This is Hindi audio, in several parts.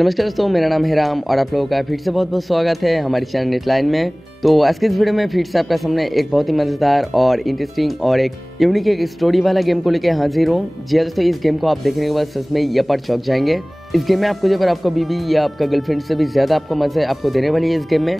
नमस्कार दोस्तों, मेरा नाम है राम और आप लोगों का फिर से बहुत बहुत स्वागत है हमारे चैनल नेटलाइन में। तो आज के इस वीडियो में फिर से आपका सामने एक बहुत ही मज़ेदार और इंटरेस्टिंग और एक यूनिक एक स्टोरी वाला गेम को लेकर हाजिर हूँ। जी हाँ दोस्तों, इस गेम को आप देखने के बाद सच में ये पर चौक जाएँगे। इस गेम में आपको जो पर आपका बीबी या आपका गर्लफ्रेंड से भी ज़्यादा आपको मज़े आपको देने वाली है इस गेम में।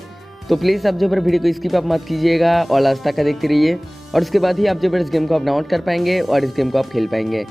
तो प्लीज़ आप जो पर वीडियो को स्किप आप मत कीजिएगा और लास्ट तक देखते रहिए। और उसके बाद ही आप जो पर इस गेम को आप डाउनलोड कर पाएँगे और इस गेम को आप खेल पाएँगे।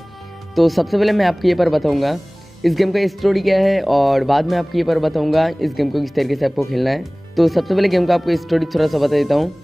तो सबसे पहले मैं आपको ये पर बताऊँगा इस गेम का स्टोरी क्या है? और बाद में आपको ये पर बताऊँगा, इस गेम को किस तरीके से आपको खेलना है। तो सबसे पहले गेम का आपको स्टोरी थोड़ा सा बता देता हूँ।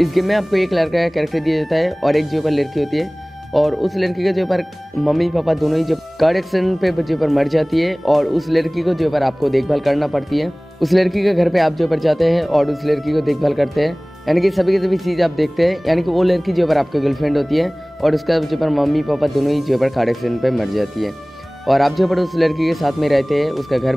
इस गेम में आपको एक लड़का का कैरेक्टर दिया जाता है और एक जो पर लड़की होती है। और उस लड़की के जो पर मम्मी, पापा दोनों ही जो कार एक्सीडेंट पे जो पर मर जाती है और उस लड़की को जो पर आपको देखभाल करना पड़ती है। उस लड़की के घर पे आप जो पर जाते हैं और उस लड़की को देखभाल करते हैं। यानी कि सभी की सभी चीज़ आप देखते हैं। यानी कि वो लड़की जो पर आपकी गर्लफ्रेंड होती है और उसका जो पर मम्मी, पापा दोनों ही जो पर कार एक्सीडेंट पे मर जाती है। और आप जो पर उस लड़की के साथ में रहते हैं, उसका घर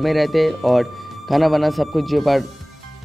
में रहते हैं और खाना बना सब कुछ जो पर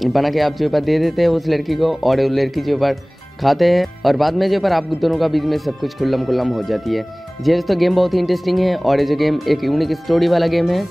बना के आप जो पर दे देते हैं उस लड़की को और वो लड़की जो पर खाते हैं और बाद में जो पर आप दोनों का बीच में सब कुछ खुल्लम खुल्लम हो जाती है। ये दोस्तों गेम बहुत ही इंटरेस्टिंग है और ये जो गेम एक यूनिक स्टोरी वाला गेम है।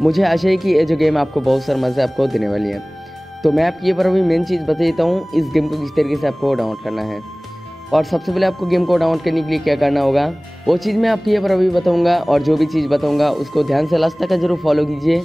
मुझे आशा है कि ये जो गेम आपको बहुत सारा मज़ा आपको देने वाली है। तो मैं आपकी ये पर अभी मेन चीज़ बता देता हूँ, इस गेम को किस तरीके से आपको डाउनलोड करना है। और सबसे पहले आपको गेम को डाउनलोड करने के लिए क्या करना होगा, वो चीज़ मैं आपको यहाँ पर अभी बताऊँगा और जो भी चीज़ बताऊँगा, उसको ध्यान से लास्ट तक ज़रूर फॉलो कीजिए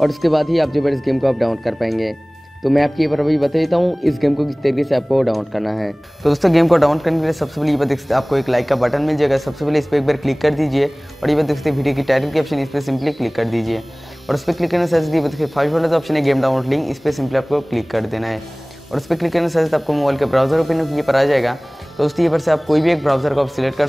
और उसके बाद ही आप जो इस गेम को आप डाउनलोड कर पाएँगे। तो मैं आपकी पर अभी बता देता हूँ, इस गेम को किस तरीके से आपको डाउनलोड करना है। तो दोस्तों गेम को डाउनलोड करने के लिए सबसे पहले ये देख सकते आपको एक लाइक का बटन मिल जाएगा। सबसे पहले इस पर एक बार क्लिक कर दीजिए और ये देख सकते वीडियो की टाइटल के ऑप्शन इस पर सिंपली क्लिक कर दीजिए। और उस पर क्लिक करने से देखिए फ़र्स्ट वाला ऑप्शन है गेम डाउनलोड लिंक इस पर सिंपली आपको क्लिक कर देना है। और उस पर क्लिक करने से आपको मोबाइल के ब्राउज़र ओपन पर आ जाएगा। तो ये पर से आप कोई भी एक ब्राउज़र को आप सिलेक्ट कर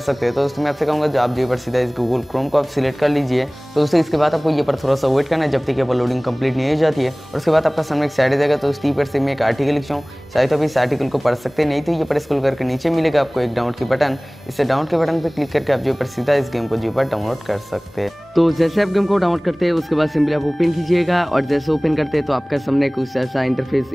सकते हैं। तो उसमें आपसे कहूँगा, जो आप जो पर सीधा इस गूगल क्रोम को आप सिलेक्ट कर लीजिए। तो दोस्तों इसके बाद आपको ये पर थोड़ा सा वेट करना है, जब तक ये पर लोडिंग कंप्लीट नहीं हो जाती है। और उसके बाद आपका सामने एक साइड जाएगा तो उस पर से मैं एक आर्टिकल लिखा हूँ। चाहे तो आप इस आर्टिकल को पढ़ सकते नहीं तो ये पर स्कूल करके नीचे मिलेगा आपको एक डाउनलोड की बटन इससे डाउनलोड के बटन पर क्लिक करके आप जो पर सीधा इस गेम को जो पर डाउनलोड कर सकते हैं। तो जैसे आप गेम को डाउनलोड करते हैं, उसके बाद सिंपली आप ओपन कीजिएगा। और जैसे ओपन करते हैं तो आपका सामने कुछ ऐसा इंटरफेस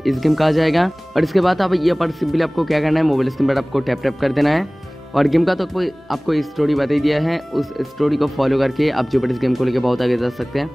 इस गेम का आ जाएगा। और इसके बाद आप ये पर सिंपली आपको क्या करना है मोबाइल स्क्रीन पर आपको टैप टैप कर देना है। और गेम का तो आपको स्टोरी बता ही दिया है। उस स्टोरी को फॉलो करके आप जो पर इस गेम को लेकर बहुत आगे जा सकते हैं।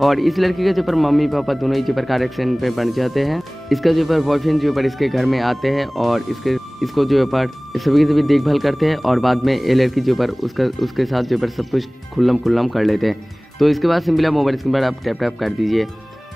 और इस लड़की के जो पर मम्मी, पापा दोनों ही जो पर कार एक्सीडेंट पे बन जाते हैं। इसका जो पर बॉयफ्रेंड जो पर इसके घर में आते हैं और इसके इसको जो पर सभी की सभी देखभाल करते हैं और बाद में ये लड़की जो पर उसका उसके साथ जो पर सब कुछ खुल्लम खुल्लम कर लेते हैं। तो इसके बाद सिंपली आप मोबाइल स्क्रीन पर आप टैप टैप कर दीजिए।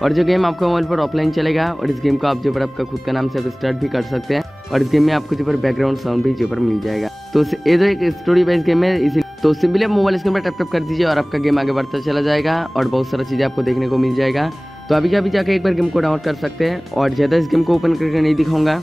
और जो गेम आपका मोबाइल पर ऑफलाइन चलेगा और इस गेम को आप जो पर आपका खुद का नाम से स्टार्ट भी कर सकते हैं। और इस गेम में आपको जो पर बैकग्राउंड साउंड भी जो पर मिल जाएगा। तो ये तो एक स्टोरी बेस्ड गेम है, इसी तो सिंपली आप मोबाइल स्क्रीन पर टैप टैप कर दीजिए और आपका गेम आगे बढ़ता चला जाएगा और बहुत सारा चीज़ें आपको देखने को मिल जाएगा। तो अभी अभी जाकर एक बार गेम को डाउनलोड कर सकते हैं और ज़्यादा इस गेम को ओपन करके नहीं दिखाऊँगा।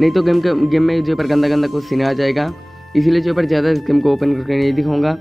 नहीं तो गेम के गेम में जो पर गंदा गंदा कुछ सीने आ जाएगा। इसीलिए जो पर ज़्यादा इस गेम को ओपन करके नहीं दिखाऊँगा।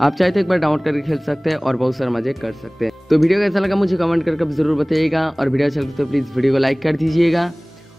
आप चाहे तो एक बार डाउनलोड करके खेल सकते हैं और बहुत सारे मज़े कर सकते हैं। तो वीडियो कैसा लगा मुझे कमेंट करके ज़रूर बताइएगा और वीडियो अच्छा लगता तो प्लीज़ वीडियो को लाइक कर दीजिएगा।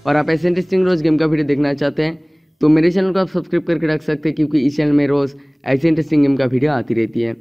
और आप ऐसे इंटरेस्टिंग रोज़ गेम का वीडियो देखना चाहते हैं तो मेरे चैनल को आप सब्सक्राइब करके रख सकते हैं, क्योंकि इस चैनल में रोज़ ऐसे इंटरेस्टिंग गेम का वीडियो आती रहती है।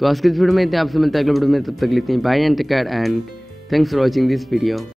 तो आज के इस वीडियो में आपसे मिलता है अगले वीडियो में, तब तक लेते हैं bye and take and thanks for watching this video